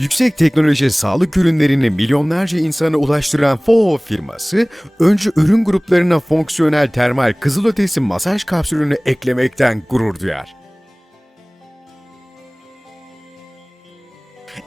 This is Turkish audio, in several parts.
Yüksek teknoloji sağlık ürünlerini milyonlarca insana ulaştıran FOO firması, önce ürün gruplarına fonksiyonel termal kızılötesi masaj kapsülünü eklemekten gurur duyar.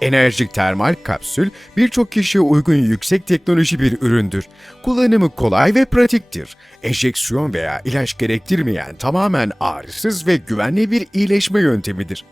Enerjik termal kapsül birçok kişiye uygun yüksek teknoloji bir üründür. Kullanımı kolay ve pratiktir. Enjeksiyon veya ilaç gerektirmeyen tamamen ağrısız ve güvenli bir iyileşme yöntemidir.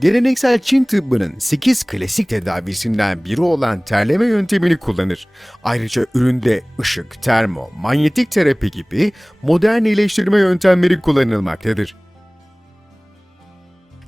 Geleneksel Çin tıbbının 8 klasik tedavisinden biri olan terleme yöntemini kullanır. Ayrıca üründe ışık, termo, manyetik terapi gibi modern iyileştirme yöntemleri kullanılmaktadır.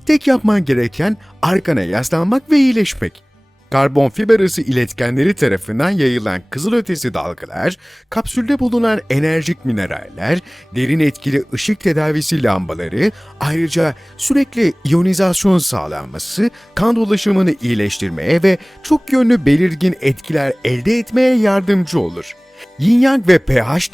Tek yapman gereken arkana yaslanmak ve iyileşmek. Karbon fiber ısı iletkenleri tarafından yayılan kızılötesi dalgalar, kapsülde bulunan enerjik mineraller, derin etkili ışık tedavisi lambaları, ayrıca sürekli iyonizasyon sağlanması, kan dolaşımını iyileştirmeye ve çok yönlü belirgin etkiler elde etmeye yardımcı olur. Yin Yang ve pH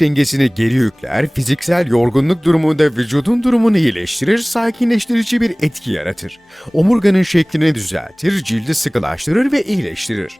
dengesini geri yükler, fiziksel yorgunluk durumunda vücudun durumunu iyileştirir, sakinleştirici bir etki yaratır. Omurganın şeklini düzeltir, cildi sıkılaştırır ve iyileştirir.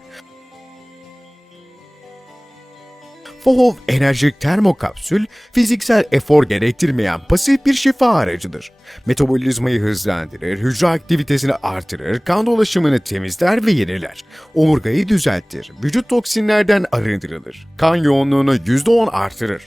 Fohov enerjik termokapsül, fiziksel efor gerektirmeyen pasif bir şifa aracıdır. Metabolizmayı hızlandırır, hücre aktivitesini artırır, kan dolaşımını temizler ve yeniler. Omurgayı düzeltir, vücut toksinlerden arındırılır, kan yoğunluğunu %10 artırır.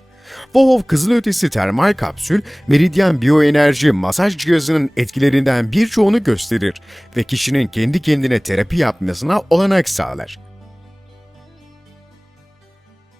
Vohov kızılötesi termal kapsül, meridyen biyoenerji masaj cihazının etkilerinden birçoğunu gösterir ve kişinin kendi kendine terapi yapmasına olanak sağlar.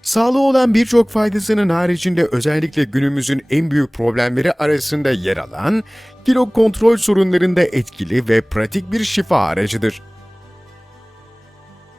Sağlığı olan birçok faydasının haricinde özellikle günümüzün en büyük problemleri arasında yer alan, kilo kontrol sorunlarında etkili ve pratik bir şifa aracıdır.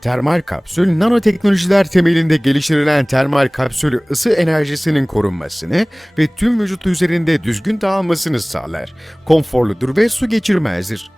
Termal kapsül, nanoteknolojiler temelinde geliştirilen termal kapsül ısı enerjisinin korunmasını ve tüm vücut üzerinde düzgün dağılmasını sağlar. Konforludur ve su geçirmezdir.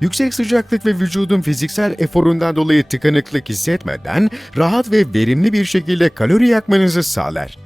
Yüksek sıcaklık ve vücudun fiziksel eforundan dolayı tıkanıklık hissetmeden rahat ve verimli bir şekilde kalori yakmanızı sağlar.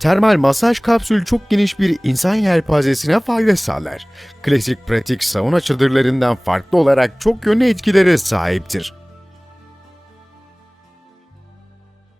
Termal masaj kapsül çok geniş bir insan yelpazesine fayda sağlar. Klasik pratik sauna çadırlarından farklı olarak çok yönlü etkilere sahiptir.